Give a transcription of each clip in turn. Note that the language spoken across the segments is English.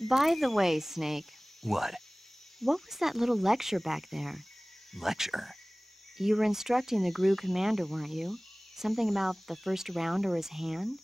By the way, Snake, What? what was that little lecture back there? Lecture? You were instructing the GRU commander, weren't you? Something about the first round or his hand?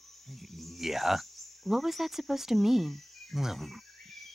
Yeah. What was that supposed to mean? Well,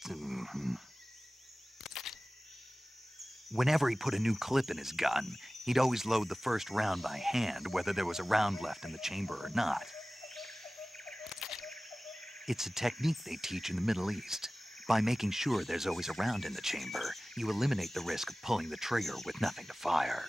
mhm. Whenever he put a new clip in his gun, he'd always load the first round by hand, whether there was a round left in the chamber or not. It's a technique they teach in the Middle East. By making sure there's always a round in the chamber, you eliminate the risk of pulling the trigger with nothing to fire.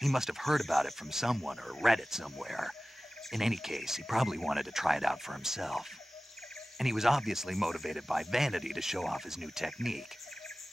He must have heard about it from someone or read it somewhere. In any case, he probably wanted to try it out for himself. And he was obviously motivated by vanity to show off his new technique.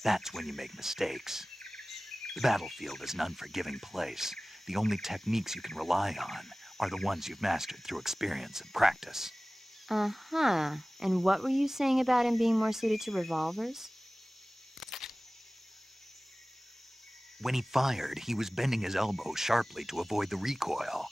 That's when you make mistakes. The battlefield is an unforgiving place. The only techniques you can rely on are the ones you've mastered through experience and practice. Uh huh. And what were you saying about him being more suited to revolvers? When he fired, he was bending his elbow sharply to avoid the recoil.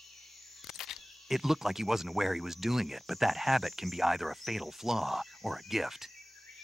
It looked like he wasn't aware he was doing it, but that habit can be either a fatal flaw or a gift.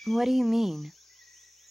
What do you mean?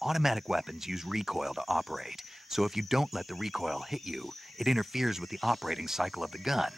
Automatic weapons use recoil to operate, so if you don't let the recoil hit you, it interferes with the operating cycle of the gun.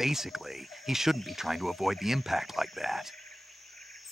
Basically, he shouldn't be trying to avoid the impact like that.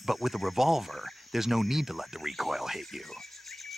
But with a revolver, there's no need to let the recoil hit you.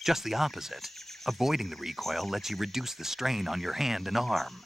Just the opposite. Avoiding the recoil lets you reduce the strain on your hand and arm.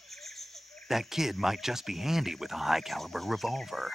That kid might just be handy with a high caliber revolver.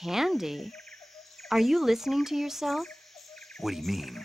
Handy? Are you listening to yourself? What do you mean?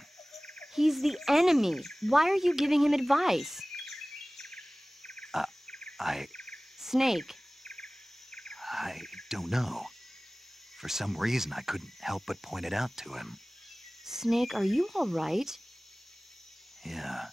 He's the enemy. Why are you giving him advice? Uh, I. Snake, I don't know. For some reason, I couldn't help but point it out to him. Snake, are you all right? Yeah.